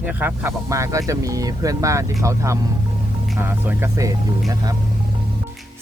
เนี่ยครับขับออกมาก็จะมีเพื่อนบ้านที่เขาทำสวนเกษตรอยู่นะครับ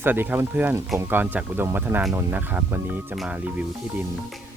สวัสดีครับเพื่อนๆผมกรจากอุดมวัฒนานนท์นะครับ วันนี้จะมารีวิวที่ดิน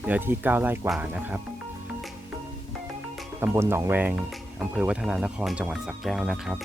เนื้อที่ 9 ไร่กว่านะครับตำบลหนองแวงอำเภอวัฒนานครจังหวัดสระแก้วนะครับ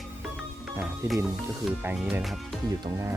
ที่ดินก็คือแปลงนี้เลยนะครับ ที่อยู่ตรงหน้า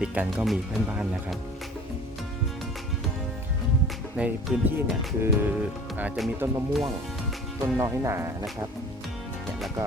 ติดกันก็มีเพื่อนบ้านนะครับ ในพื้นที่เนี่ยคืออาจจะมีต้นมะม่วง ต้นน้อยหนานะครับเนี่ยแล้วก็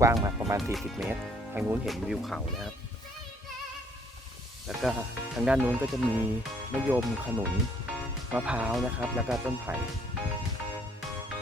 กว้างมาประมาณ 40 เมตร ทางนู้นเห็นวิวเขานะครับ แล้วก็ทางด้านนู้นก็จะมีมะยมขนุนมะพร้าวนะครับ แล้วก็ต้นไผ่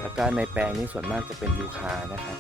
แล้วก็ในแปลงนี้ส่วนมากจะเป็นยูคานะครับ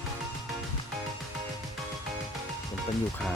เป็นต้นยูคา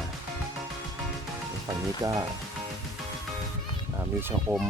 ฝั่งนี้ก็มีชะอม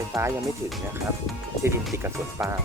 ฟฟ้ายังไม่ถึงนะครับที่ดินติดกับสวนปาล์ม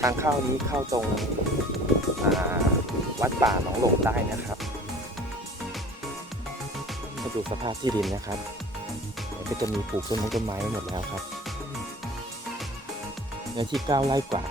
ทางเข้านี้เข้าตรงวัดป่าหนองหลงได้นะครับมาดูสภาพที่ดินนะครับก็จะมีปลูกต้นมงต้นไม้หมดแล้วครับเนื้อที่ 9 ไร่กว่า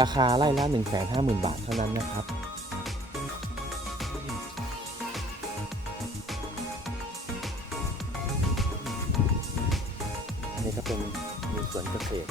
ราคาไร่ละ1 5 0 0 0 0 บาทเท่านั้นนะครับ เป็นมีสวนเกษตร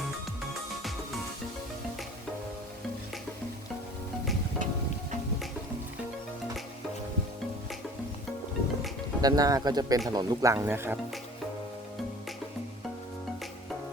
ด้านหน้าก็จะเป็นถนนลูกรังนะครับ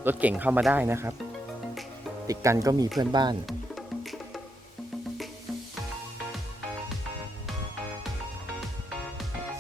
รถเก่งเข้ามาได้นะครับ ติดกันก็มีเพื่อนบ้าน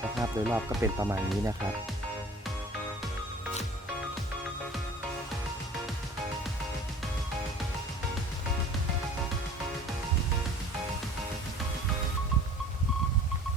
สภาพโดยรอบก็เป็นประมาณนี้นะครับ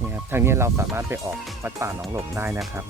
นี่ครับทางนี้เราสามารถไปออกวัดป่าหนองหลงได้นะครับ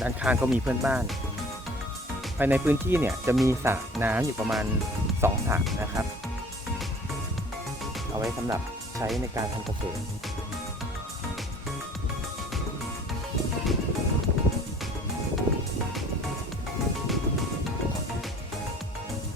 ด้านข้างก็มีเพื่อนบ้าน ภายในพื้นที่เนี่ยจะมีสระน้ำอยู่ประมาณ2สระนะครับ เอาไว้สำหรับใช้ในการทำเกษตร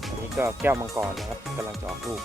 อันนี้ก็แก้วมังกรนะครับกำลังจะออกลูก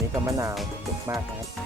นี้ก็มะนาวสุกมากนะครับ